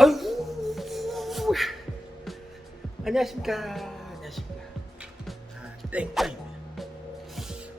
아이고. 안녕하십니까. 안녕하십니까. 아, 땡깡입니다.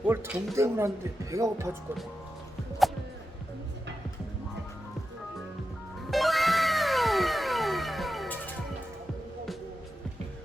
뭘 동대문 하는데 배가 고파 죽겠네.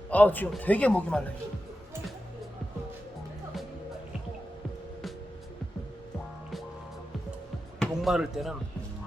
아 지금 되게 목이 말라요. 목 마를 때는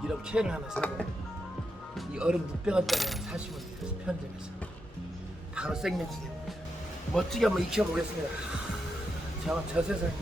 이런 캔을 하나 사고 이 얼음 600원짜리 사시면 돼요 편점에서 바로 생맥주게 멋지게 한번 익혀보겠습니다. 저는 저 세상에.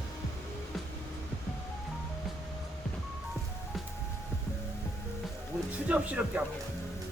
우리 추접스럽게 합니다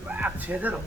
막 제대로.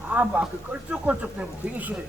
아 막 그 껄쩍껄쩍 되고 되게 싫어요.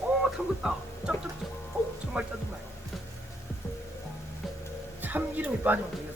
어 담궜다. 쩝쩝쩝 어 정말 짜증나요. 참기름이 빠지면 되겠습니까?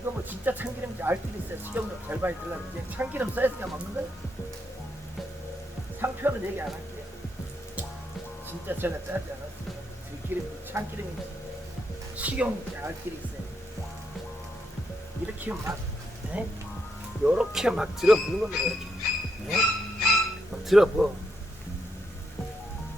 이거 뭐 진짜 참기름인지 알 길이 있어야 식용유 잘 많이 들어가는데 참기름 써있으니까 먹는 거예요? 상표는 얘기 안 할게요. 진짜 제가 짜지 않았어요. 들기름인지 참기름인지 식용유인지 알 길이 있어요. 이렇게 막 에? 요렇게 막 들어부는 겁니다 이렇게. 에? 막 들어부어.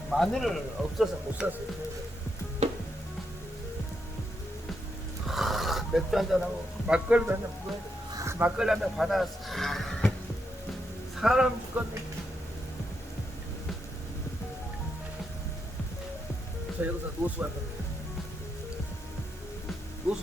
마늘을 없어서 못 샀어요 맥주 한잔하고 막걸리도 한잔 막걸리 한 잔 받아왔어. 사람 죽겠네. 저 여기서 갈 겁니다.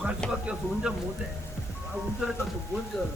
갈 수밖에 없어. 운전 못해. 아, 운전했다 또 뭔지 알아.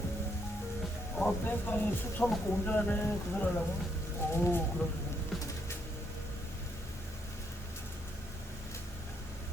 아, 뺑뺑이 술 처먹고 운전하네. 그 소리 하려고. 오, 그러지.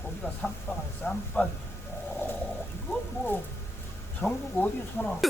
거기가 쌈빵 아니 쌈빵이. 오, 이건 뭐 전국 어디서나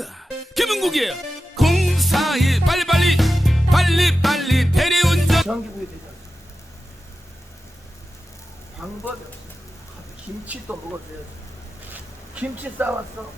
김은국이에요. 042 빨리 빨리 빨리 빨리 대리운전 전기구이 않습니까? 방법이 없어. 아, 김치 또 먹어줘야지. 김치 싸왔어.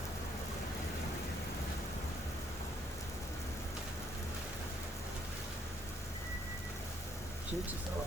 김치 싸와.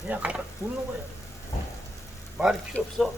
그냥 갖다 붓는 거야. 말이 필요 없어.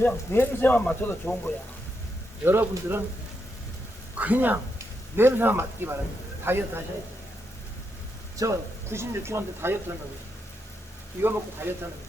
그냥 냄새만 맡아도 좋은 거야. 여러분들은 그냥 냄새만 맡기 바랍니다. 다이어트 하셔야지. 저 96kg인데 다이어트 한다고. 이거 먹고 다이어트 하는 거.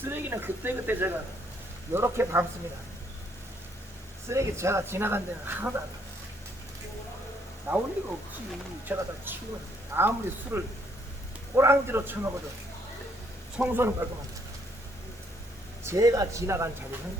쓰레기는 그때그때 제가 이렇게 담습니다. 쓰레기 제가 지나간 데는 하나도 안. 나올 리가 없지. 제가 다 치우면 아무리 술을 꼬랑지로 쳐먹어도 청소는 깔끔합니다. 제가 지나간 자리는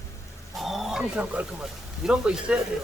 항상 깔끔하다. 이런 거 있어야 돼요.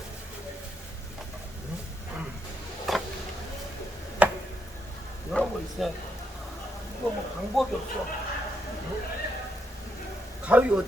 이런 거 있어야 돼. 이거 뭐 방법이 없어. 응? 가위? 이거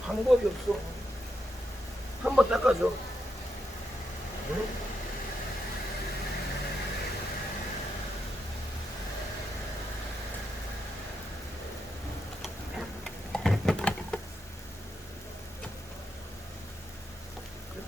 방법이 없어. 한번 닦아줘. 응?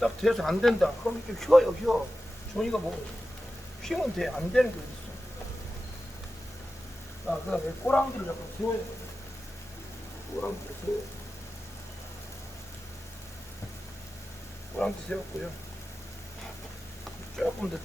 딱 돼서 안 된다. 그럼 이렇게 휘어요, 휘어. 종이가 뭐, 휘면 돼. 안 되는 게 어딨어. 아, 그 다음에 꼬랑지를 자꾸 세워야 돼. 꼬랑지를 세워. 꼬랑지 세웠고요. 조금 더.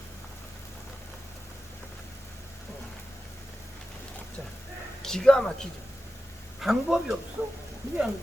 자, 기가 막히죠. 방법이 없어. 그냥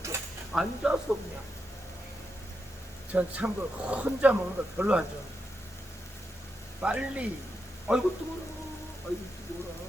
앉아서 그냥. 전참그 혼자 먹는 걸 별로 안 좋아해요. 빨리. 아이고 뜨거워. 아이고 뜨거워.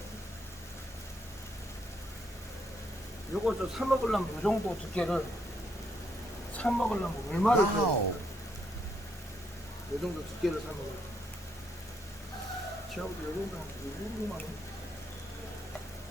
요거 저 사 먹으려면 요 정도 두께를 사 먹으려면 얼마를 줘야 돼요? 요 정도 두께를 사 먹으려면. 제가 볼때 요 정도 하면 요 정도만 하면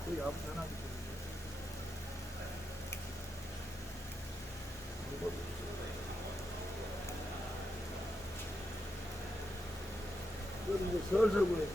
거의 아버지 하나기 때문에. 방법이 없어요. 이제 슬슬 보내.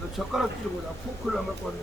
너 젓가락 쥐고 나 포크를 안 갖고 왔네.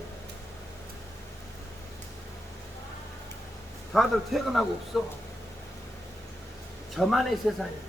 다들 퇴근하고 없어. 저만의 세상이야.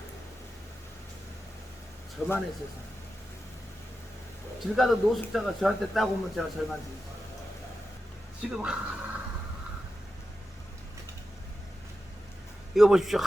저만의 세상. 길 가다 노숙자가 저한테 딱 오면 제가 절만 드리지. 지금 하... 이거 보십시오.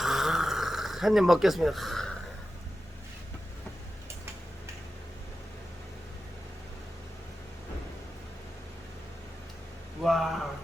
한입 먹겠습니다. 와.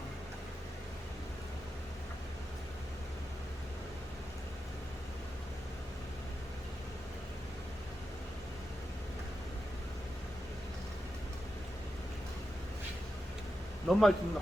너무 맛있습니다.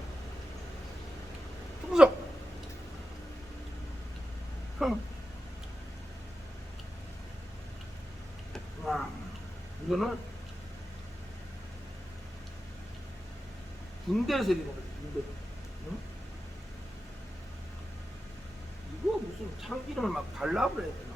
충성! 흠. 와, 이거는 입는 거예요, 군대. 응? 이거 무슨 참기름을 막 발라 버려야 되나?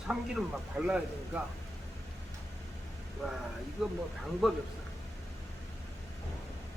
참기름 막 발라야 되니까 와 이거 뭐 방법이 없어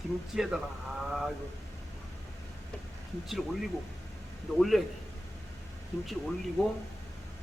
김치에다가 아 이거 김치를 올리고 근데 올려야 돼 김치를 올리고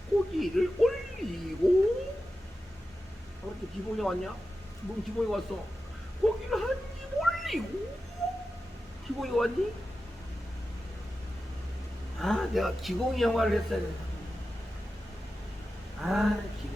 고기를 올리고 어, 이렇게 기본이 왔냐? 뭔 기본이 왔어? 기본이 왔니? 아 내가 기공이 영화를 했어야 된다 아 기본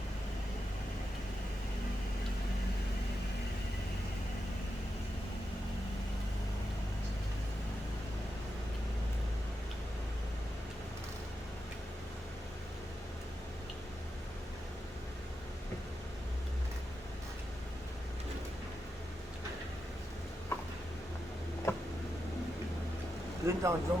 된장은 이정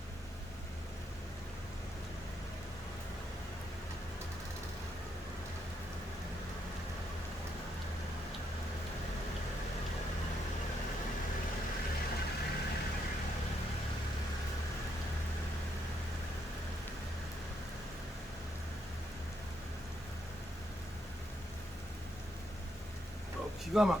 기가. 어,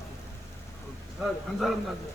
사람, 한 사람한테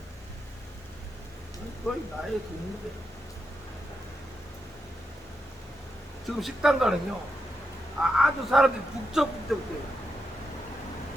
거의 나의 동무대. 지금 식당 가는요. 아, 아주 사람들이 북적북적대요.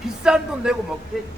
비싼 돈 내고 먹겠지.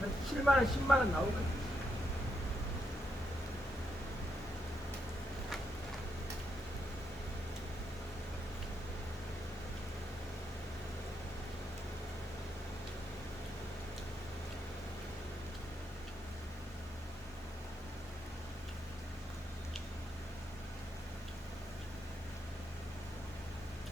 한 7만 원, 10만 원 나오겠지.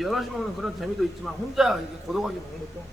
여럿이 먹는 그런 재미도 있지만 혼자 이게 고독하게 먹는 것도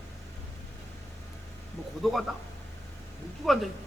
뭐 고독하다? 묵주고 앉아있지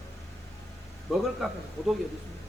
먹을 것 앞에서 고독이 어디 있습니까?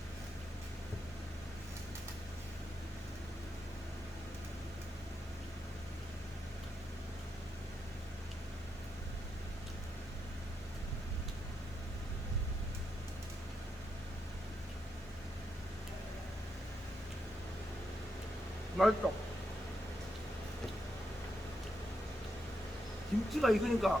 이거니까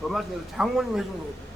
더 맛있는 장모님 해준 거거든.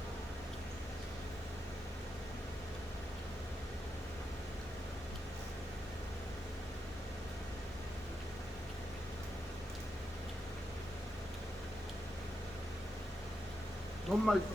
너무 맛있어.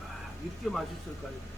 와, 이렇게 맛있을까요?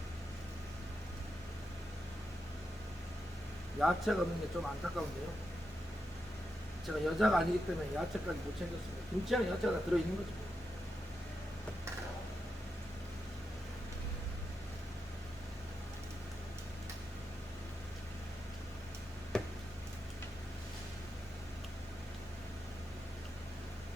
야채가 없는 게 좀 안타까운데요. 제가 여자가 아니기 때문에 야채까지 못 챙겼습니다. 김치에는 야채가 다 들어있는 거죠.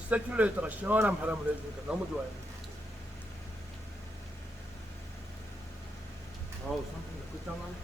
이 서큘레이터가 시원한 바람을 해주니까 너무 좋아요. 아우 상품이 끝장나네.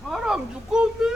사람 죽겠네.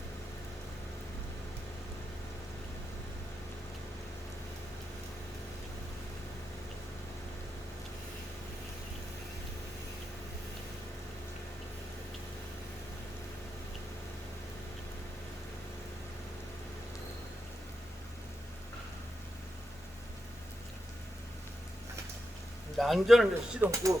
근데 안전을 위해서 시동 끄고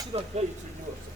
시동 켜 있을 이유가 없어.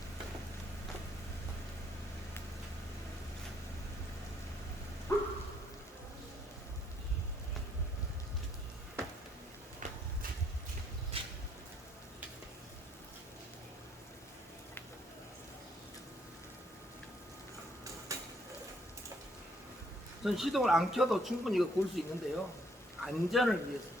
전 시동을 안 켜도 충분히 이거 구울 수 있는데요. 안전을 위해서.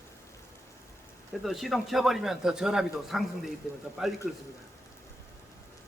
그래도 시동 켜버리면 더 전압이 더 상승되기 때문에 더 빨리 끓습니다.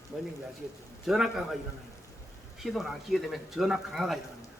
뭔 얘기인지 아시겠죠? 전압 강화가 일어나요. 시동을 안 켜게 되면 전압 강화가 일어납니다.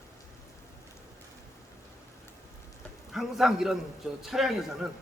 항상 이런 저 차량에서는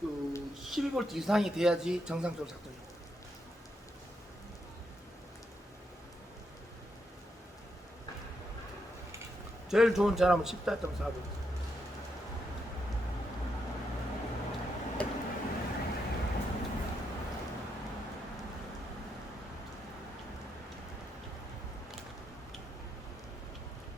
그 12V 이상이 돼야지 정상적으로 작동해요. 제일 좋은 전압은 14.4V.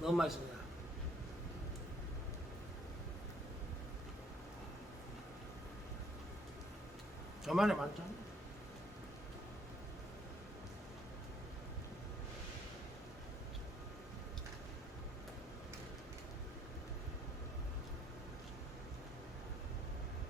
너무 맛있습니다. 저만의 만찬.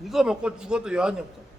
이거 먹고 죽어도 여한이 없어.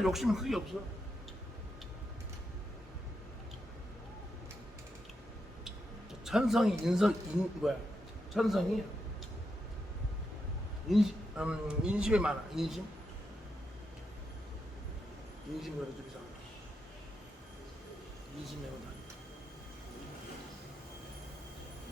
한 마리 욕심은 크게 없어. 천성이 인성 인 뭐야? 천성이 인심 음, 인심이 많아. 인심. 인심 그래 좀 이상. 인심이 많아.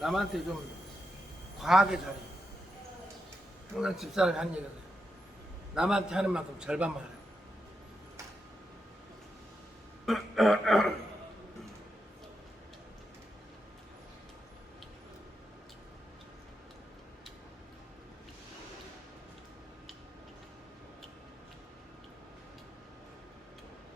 남한테 좀 과하게 잘해. 항상 하는 얘기가 돼. 남한테 하는 만큼 절반만 해.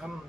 참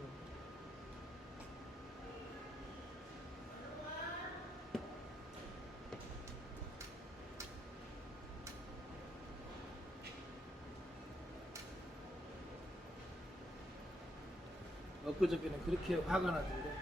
엊그저께는 그렇게 화가 났는데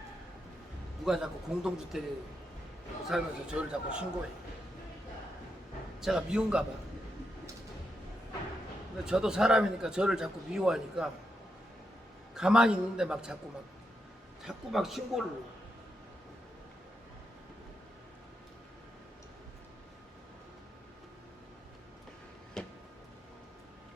누가 자꾸 공동주택에 살면서 저를 자꾸 신고해. 제가 미운가 봐. 근데 저도 사람이니까 저를 자꾸 미워하니까 가만히 있는데 막 자꾸 막 자꾸 막 신고를 해.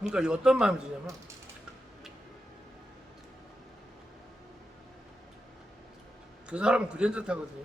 그러니까 이 어떤 마음이 드냐면 그 사람은 그랜저 타거든요.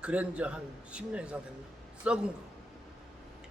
그랜저 한 10년 이상 됐나? 썩은 거.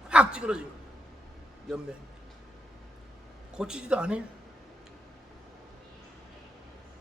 확 찌그러진 거. 옆면. 고치지도 않아요.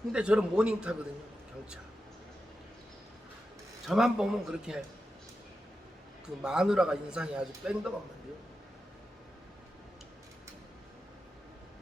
근데 저는 모닝 타거든요. 경차. 저만 보면 그렇게 그 마누라가 인상이 아주 뺑덕없는데요.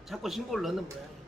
자꾸 신고를 넣는 모양이에요.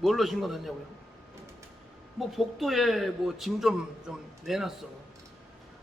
뭘로 신고 넣냐고요? 뭐 복도에 뭐 짐 좀 좀 내놨어.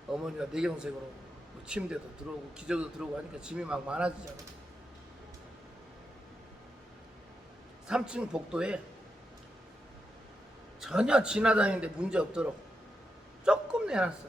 어머니가 내경색으로 뭐 침대도 들어오고 기저도 들어오고 하니까 짐이 막 많아지잖아. 3층 복도에 전혀 지나다니는데 문제 없도록 조금 내놨어.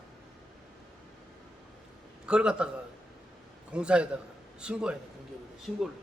그걸 갖다가 공사에다가 신고해야 돼, 공개를. 신고를.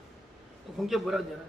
공개 뭐라 그러냐?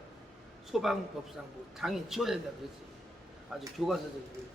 소방법상 뭐 당연히 치워야 된다 그러지. 아주 교과서적이고.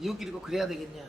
이웃끼리 꼭 그래야 되겠냐.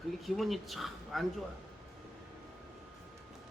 그게 기분이 참 안 좋아.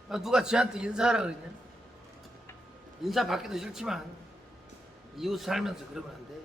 아, 누가 지한테 인사하라 그랬냐? 인사 받기도 싫지만 이웃 살면서 그러면 안 돼.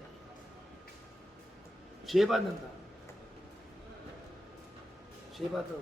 죄 받는다. 죄 받아.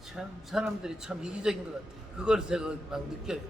참 사람들이 참 이기적인 것 같아. 그걸 제가 막 느껴요.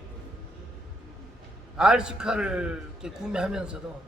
RC카를 이렇게 구매하면서도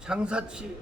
장사치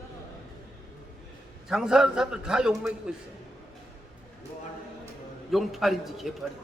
장사하는 사람들 다 욕먹이고 있어. 용팔인지 개팔인지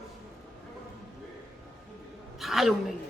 다 욕먹이고.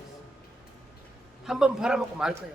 한 번 팔아먹고 말 거야.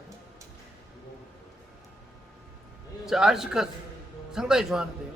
저 RC카 상당히 좋아하는데요.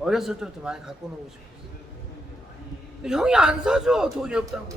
어렸을 때부터 많이 갖고 놀고 싶었어. 근데 형이 안 사줘 돈이 없다고.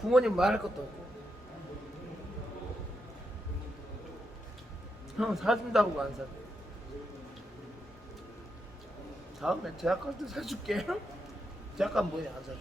부모님 말할 것도 없고. 형 사준다고 안 사줘. 다음에 대학 갈때 사줄게. 대학 가면 뭐해 안 사주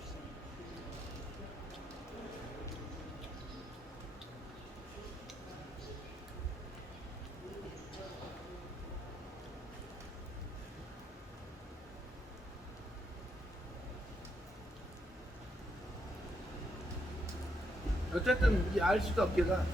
어쨌든 이 RC가 업계가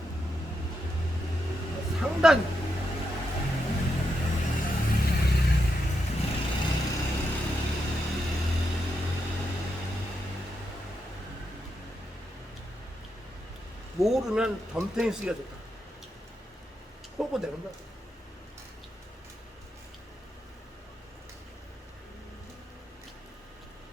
상당히 모르면 덤탱이 쓰기가 좋다. 호고 되는 거야.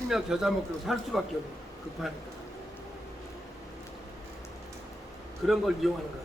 울며 겨자 먹기로 살 수밖에 없는. 급하니까. 그런 걸 이용하는. 너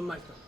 무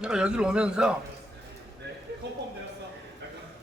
내가 여기를 오면서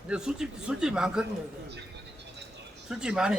이제 술집 술집이 많거든요. 술집 많이.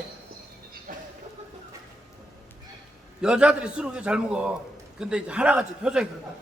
여자들이 술을 그렇게 잘 먹어. 근데 이제 하나같이 표정이 그런다.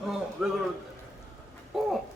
어, 왜 그러? 어,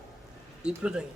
이 표정이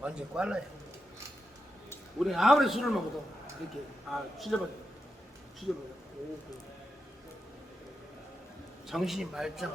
완전 꽐라야. 우리는 아무리 술을 먹어도 이렇게 아 취재받아, 취재받아. 오, 그. 정신이 말짱.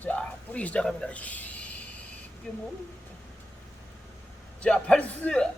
자, 뿌리기 시작합니다. 씨, 이게 뭐? 자, 발스.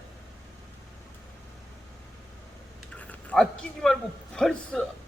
아끼지 말고 발스.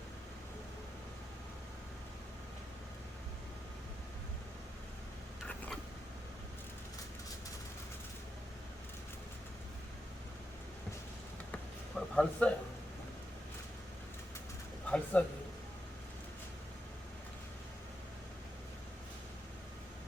발사야. 발사기.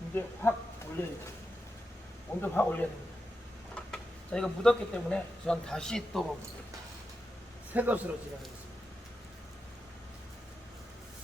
이제 확 올려야 돼. 온도 확 올려야 됩니다. 자, 이거 묻었기 때문에 전 다시 또 새 것으로 진행하겠습니다.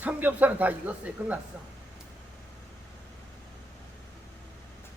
삼겹살은 다 익었어요. 끝났어.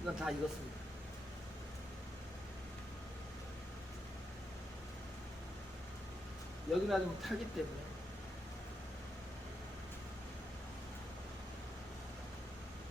이건 다 익었습니다. 여기나 좀 타기 때문에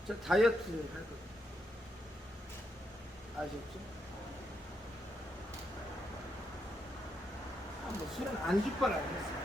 저 다이어트 할 거예요. 아셨죠? 아, 뭐 술은 안주빨 아니겠어요.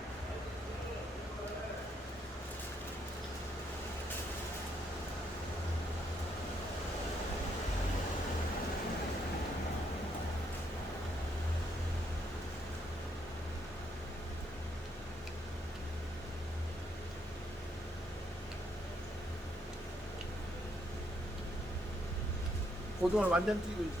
고등어를 완전 튀고 있어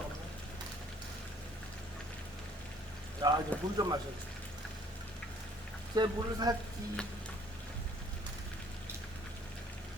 봐봐. 야, 이제 물 좀 마셔. 제 물을 샀지.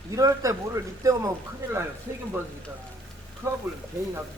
이럴 때 물을 이때고 먹으면 큰일 나요. 세균 번지니까. 트러블 괜히 나고.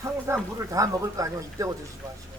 항상 물을 다 먹을 거 아니면 이때고 드시지 마시고.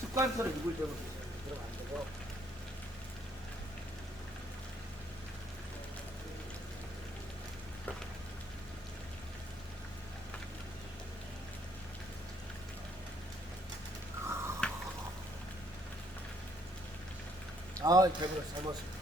습관처럼 입을 때고 드세요. 그러면 안 되고. 아, 배불러 잘 먹었습니다.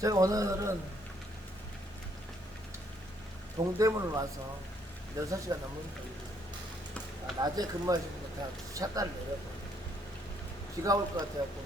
제가 오늘은 동대문을 와서 6시간 넘으니까 아, 낮에 근무하시는 거다 샷다를 내렸고 비가 올 것 같아갖고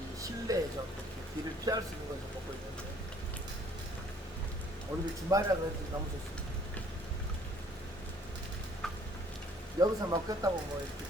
이 실내에 좀 이렇게 비를 피할 수 있는 것을 먹고 있는데 오늘 주말이라 그런지 너무 좋습니다. 여기서 먹겠다고 뭐 이렇게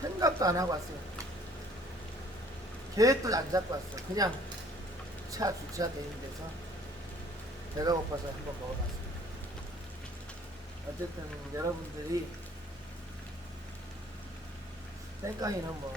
생각도 안 하고 왔어요. 계획도 안 잡고 왔어. 그냥 차 주차 돼 있는 데서 배가 고파서 한번 먹어봤습니다. 어쨌든 여러분들이 땡깡이는 뭐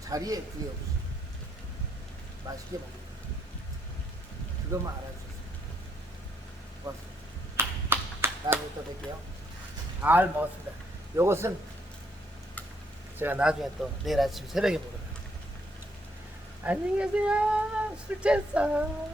자리에 구애 없이 맛있게 먹습니다. 그것만 알아주셨습니다. 고맙습니다. 다음에 또 뵐게요. 잘 먹었습니다. 요것은 제가 나중에 또 내일 아침 새벽에 먹어요. 안녕히 계세요. 술 취했어.